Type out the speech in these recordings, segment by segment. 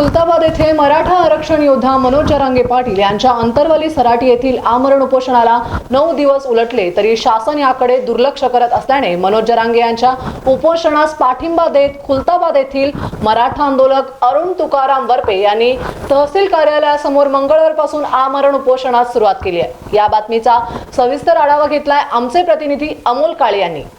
खुलताबाद येथे मराठा आरक्षण योद्धा मनोज जरांगे पाटील यांच्या अंतरवली सराटी येथील आमरण उपोषणाला नऊ दिवस उलटले तरी शासन याकडे दुर्लक्ष करत असल्याने मनोज जरांगे यांच्या उपोषणास पाठिंबा देत खुलताबाद येथील मराठा आंदोलक अरुण तुकाराम वरपे यांनी तहसील कार्यालयासमोर मंगळवारपासून आमरण उपोषणास सुरुवात केली आहे. या बातमीचा सविस्तर आढावा घेतलाय आमचे प्रतिनिधी अमोल काळे यांनी.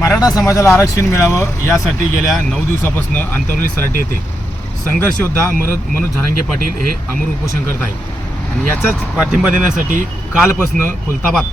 मराठा समाजाला आरक्षण मिळावं यासाठी गेल्या नऊ दिवसापासून अंतर्वली सराटी येथे संघर्षयोद्धा योद्धा मनोज झरंगे पाटील हे अमर उपोषण करत आहेत. आणि याचाच पाठिंबा देण्यासाठी कालपासनं खुलताबाद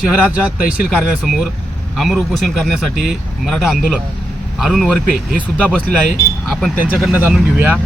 शहराच्या तहसील कार्यालयासमोर अमर उपोषण करण्यासाठी मराठा आंदोलक अरुण वरपे हे सुद्धा बसलेले आहे. आपण त्यांच्याकडनं जाणून घेऊया.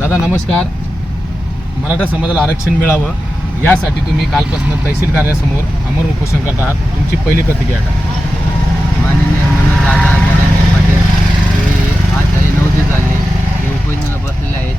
दादा नमस्कार. मराठा समाजाला आरक्षण मिळावं यासाठी तुम्ही कालपासून तहसील कार्यालयासमोर अमर उपोषण करत आहात. तुमची पहिली प्रतिक्रिया का माननीय मनोज दादा जरांगे पाटील हे आज झाले नऊ दिवस झाले हे उपोषणाला बसलेले आहेत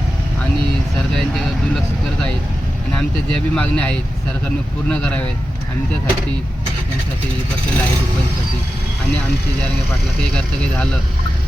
आणि दुर्लक्ष करत आहेत आणि आमच्या ज्या बी मागण्या आहेत सरकारने पूर्ण कराव्यात. आमच्यासाठी त्यासाठी त्यांच्यासाठी बसलेलं आहे लोकांसाठी आणि आमचे जारंगे पाटला काही करता काही झालं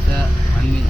तर आम्ही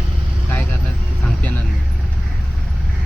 काय करणार ते सांगता येणार नाही.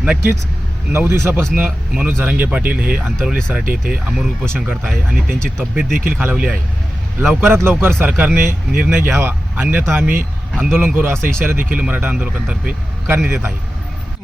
नक्कीच नऊ दिवसापासून मनोज झरंगे पाटील हे अंतरवली सराटी येथे अमर उपोषण करत आहे आणि त्यांची तब्येत देखील खालावली आहे. लवकरात लवकर सरकारने निर्णय घ्यावा. अन्यथा आम्ही आंदोलन करू असा इशारा देखील मराठा आंदोलकांतर्फे करण्यात येत आहे.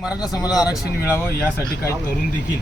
मराठा समाजाला आरक्षण मिळावं यासाठी काही तरुण देखील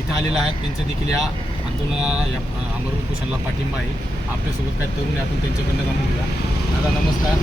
इथं आलेले आहेत. त्यांच्या देखील या आंदोलनाला या अमर उपोषणाला पाठिंबा आहे. आपल्यासोबत काही तरुण आपण त्यांच्याकडनं जाणून घेऊया. दादा नमस्कार.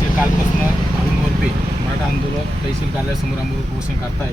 जे कालपासून अरुण वरपे मराठा आंदोलन तहसील कार्यालयासमोर अमर उपोषण करताय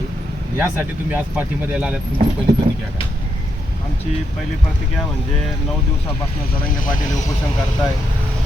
यासाठी तुम्ही आज पाठिंबा द्यायला आल्यात तुमची पहिली प्रतिक्रिया काय? आमची पहिली प्रतिक्रिया म्हणजे नऊ दिवसापासून जरंगे पाटील उपोषण उपोषण करताय.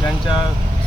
त्यांच्या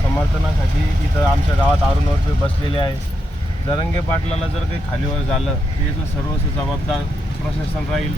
समर्थनासाठी इथं आमच्या गावात अरुणवरती बसलेले आहे जरंगे पाटलाला जर काही खालीवर झालं तर याचं सर्वस्व जबाबदार प्रशासन राहील.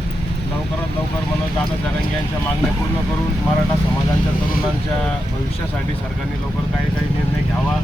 लवकरात लवकर म्हणून दादा जरंगे यांच्या मागण्या पूर्ण करून मराठा समाजाच्या तरुणांच्या भविष्यासाठी सरकारने लवकर काही काही निर्णय घ्यावा.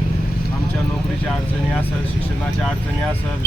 आमच्या नोकरीच्या अडचणी असेल शिक्षणाच्या अडचणी असेल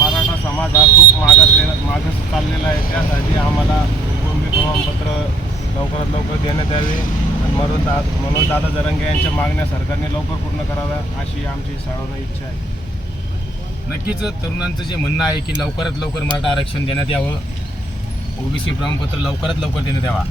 मराठा समाज हा खूप मागासलेला मागास चाललेला आहे. त्यासाठी आम्हाला कुटुंबी प्रमाणपत्र लवकरात लवकर देण्यात यावे आणि मनोज दा मनोज दादा जरंगे यांच्या मागण्या सरकारने लवकर पूर्ण कराव्या अशी आमची सर्वांना इच्छा आहे. नक्कीच तरुणांचं जे म्हणणं आहे की लवकरात लवकर मराठा आरक्षण देण्यात यावं. ओबीसी प्रमाणपत्र लवकरात लवकर देण्यात यावा.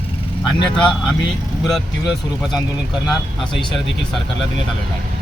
अन्यथा आम्ही उग्र तीव्र स्वरूपाचं आंदोलन करणार असा इशारा देखील सरकारला देण्यात आलेला आहे.